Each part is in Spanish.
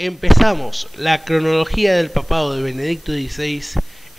Empezamos la cronología del papado de Benedicto XVI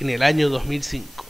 en el año 2005.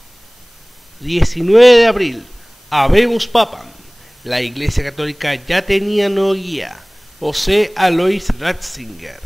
19 de abril, Habemos Papam. La Iglesia Católica ya tenía nuevo guía, José Alois Ratzinger,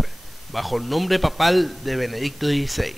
bajo el nombre papal de Benedicto XVI.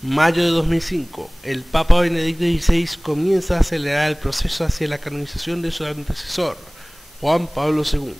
Mayo de 2005, el Papa Benedicto XVI comienza a acelerar el proceso hacia la canonización de su antecesor, Juan Pablo II.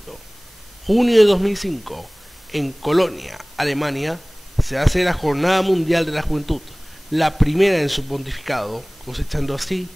Junio de 2005, en Colonia, Alemania, se hace la Jornada Mundial de la Juventud, la primera en su pontificado, cosechando así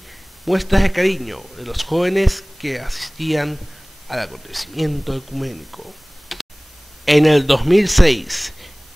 muestras de cariño de los jóvenes que asistían al acontecimiento ecuménico. En el 2006,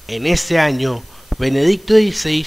en ese año, Benedicto XVI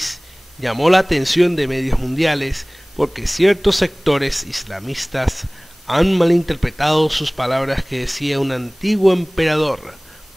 llamó la atención de medios mundiales porque ciertos sectores islamistas han malinterpretado sus palabras que decía un antiguo emperador,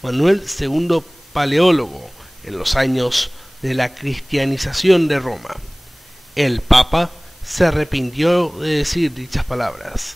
Manuel II Paleólogo, en los años de la cristianización de Roma. El Papa se arrepintió de decir dichas palabras.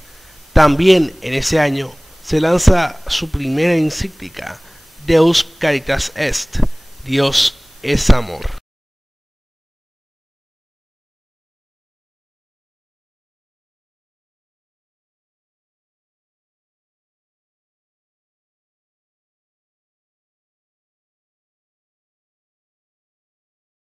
También en ese año se lanza su primera encíclica, Deus Caritas Est, Dios es amor.